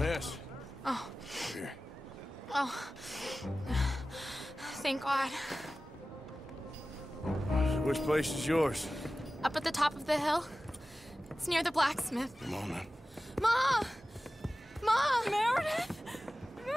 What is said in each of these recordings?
Yes. Oh. Here. Oh. Thank God. Which place is yours? Up at the top of the hill. It's near the blacksmith. Come on now. Ma! Ma! Meredith!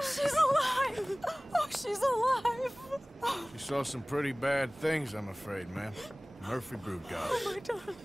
She's alive! Oh, she's alive! You saw some pretty bad things, I'm afraid, ma'am. Murphy Brood got Oh, my God.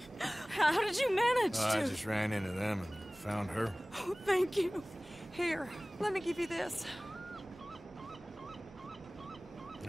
How did you manage I to? just ran into them and found her. Oh, thank you. Here, let me give you this.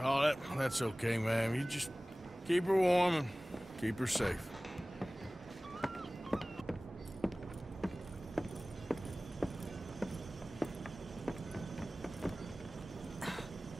Oh, that, that's okay, ma'am. You just keep her warm and keep her safe.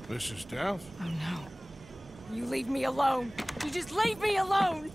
Mrs. Downes? Oh, no. You leave me alone. You just leave me alone.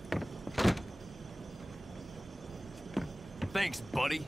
Thanks, buddy.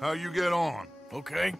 How you get on? Okay.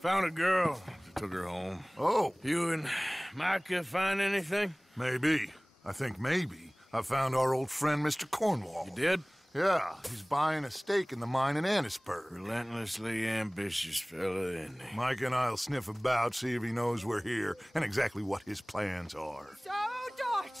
Found a girl. Took her home. Oh, You and Micah find anything? maybe. I think maybe. I found our old friend, Mr. Cornwall. You did? Yeah, he's buying a stake in the mine in Annesburg. Relentlessly ambitious fella, isn't he? Micah and I'll sniff about, see if he knows we're here, and exactly what his plans are. So, Dutch,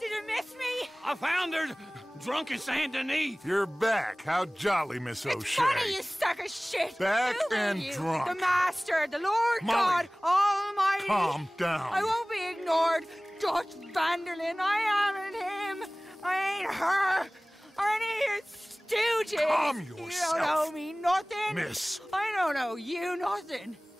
did you miss me? I found her drunk in Saint Denis. You're back. How jolly, Miss It's O'Shea. funny, you of shit. Back Who and you? drunk. The Master, the Lord Molly. God Almighty. Calm down. I won't be ignored. Dutch van der Linde, I am him. I ain't her. Or any of your stooges. Calm yourself. You don't know me nothing. Miss. I don't know you nothing.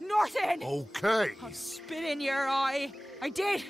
Nothing. Okay. I'll spit in your eye. I did.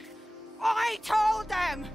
I told them.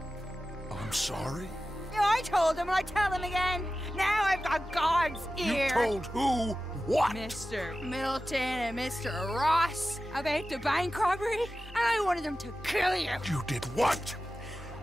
I'm sorry. Yeah, I told them and I tell them again. Now I've God's ear. You told who what? Mr. Milton and Mr. Ross about the bank robbery, and I wanted them to kill you. You did what?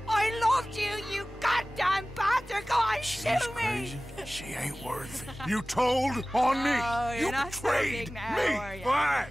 I loved you, you goddamn bastard! Go on, She's shoot me! crazy. She ain't worth it. You told on me. Oh, you're you not so betrayed big now, me. Why?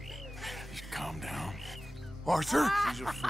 Just calm down. Arthur, She's a fool.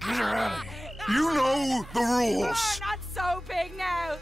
Get her out of here. you know the rules! Oh, rules. not so big now.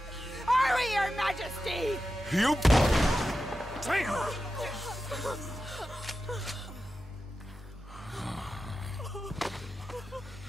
Are we, Your Majesty? You. Damn!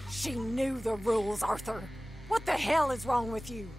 She knew the rules, Arthur. What the hell is wrong with you?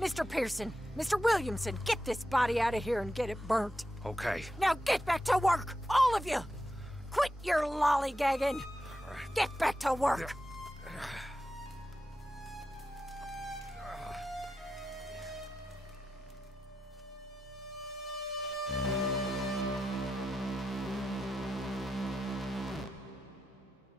Mr. Pearson, Mr. Williamson, get this body out of here and get it burnt. Okay. Now get back to work, all of you! Quit your lollygagging! Get back to work!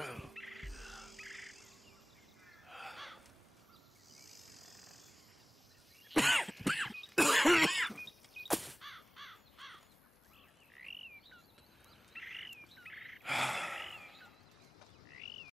Wow.